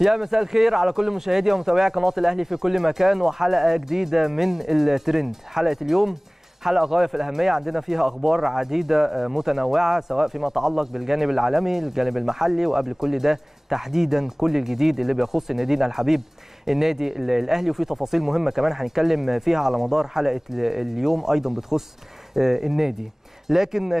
يا مساء الخير على كل مشاهدي ومتابعي قناة الأهلي في كل مكان وحلقة جديدة من الترند. حلقة اليوم حلقة غاية في الأهمية. عندنا فيها أخبار عديدة متنوعة سواء فيما يتعلق بالجانب العالمي الجانب المحلي وقبل كل ده تحديدا كل الجديد اللي بيخص نادينا الحبيب النادي الأهلي. وفي تفاصيل مهمة كمان هنتكلم فيها على مدار حلقة اليوم أيضا بتخص النادي. لكن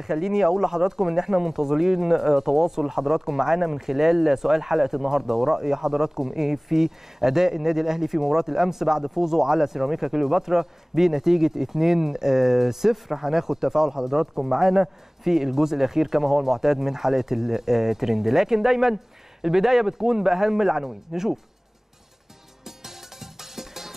خليني أقول لحضراتكم إن إحنا منتظرين تواصل حضراتكم معانا من خلال سؤال حلقة النهارده. ورأي حضراتكم إيه في أداء النادي الأهلي في مباراة الأمس بعد فوزه على سيراميكا كليوباترا بنتيجة 2-0 هناخد تفاعل حضراتكم معانا في الجزء الأخير كما هو المعتاد من حلقة الترند لكن دايما البداية بتكون بأهم العناوين. نشوف.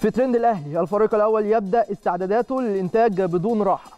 في ترند الأهلي الفريق الأول يبدأ استعداداته للإنتاج بدون راحة.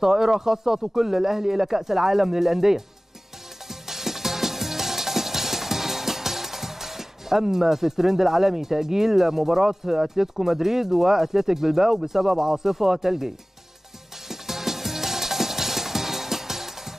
طائرة خاصة تقل الأهلي إلى كأس العالم للأندية. أما في الترند العالمي تأجيل مباراة أتلتيكو مدريد وأتلتيك بلباو بسبب عاصفة ثلجية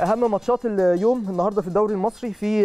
أهم ماتشات اليوم النهارده في الدوري المصري في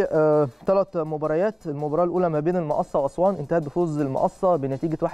ثلاث آه مباريات. المباراة الأولى ما بين المقصة وأسوان. انتهت بفوز المقصة بنتيجة 1-0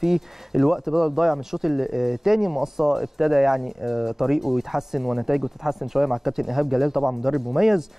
في الوقت بدل ضايع من الشوط الثاني المقصة ابتدى يعني آه طريقه يتحسن ونتائجه تتحسن شوية مع الكابتن إيهاب جلال طبعا مدرب مميز.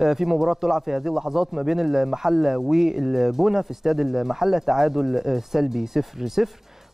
آه في مباراة تلعب في هذه اللحظات ما بين المحلة والجونة في استاد المحلة تعادل سلبي 0-0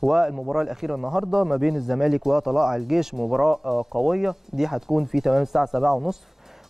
والمباراة الأخيرة النهارده ما بين الزمالك وطلائع الجيش مباراة قوية. دي هتكون في تمام الساعة 7:30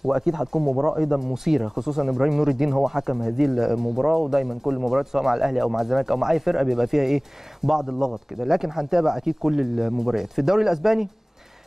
وأكيد هتكون مباراة أيضا مثيرة خصوصا إبراهيم نور الدين هو حكم هذه المباراة ودايما كل المباريات سواء مع الأهلي أو مع الزمالك أو مع أي فرقة بيبقى فيها إيه؟ بعض اللغط كده. لكن هنتابع أكيد كل المباريات. في الدوري الأسباني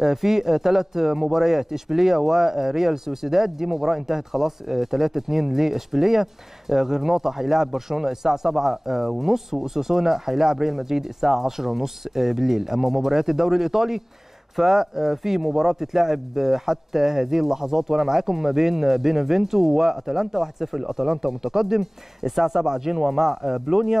في ثلاث مباريات إشبيلية وريال سوسيداد. دي مباراة انتهت خلاص 3 2 لإشبيلية. غرناطة هيلاعب برشلونة الساعة 7 ونص واسوسونا هيلاعب ريال مدريد الساعة 10 ونص بالليل. أما مباريات الدوري الإيطالي ففي مباراة بتتلعب حتى هذه اللحظات. وأنا معاكم ما بين بينفينتو وأتلانتا 1-0 لأتلانتا متقدم. الساعة 7 جنوا مع بلونيا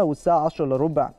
والساعة 10 الا ربع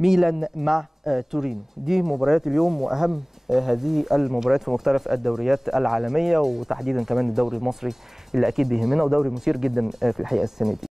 ميلان مع تورينو. دي مباريات اليوم وأهم هذه المباريات في مختلف الدوريات العالمية وتحديدا كمان الدوري المصري اللي أكيد بيهمنا ودوري مثير جدا في الحقيقة السنة دي.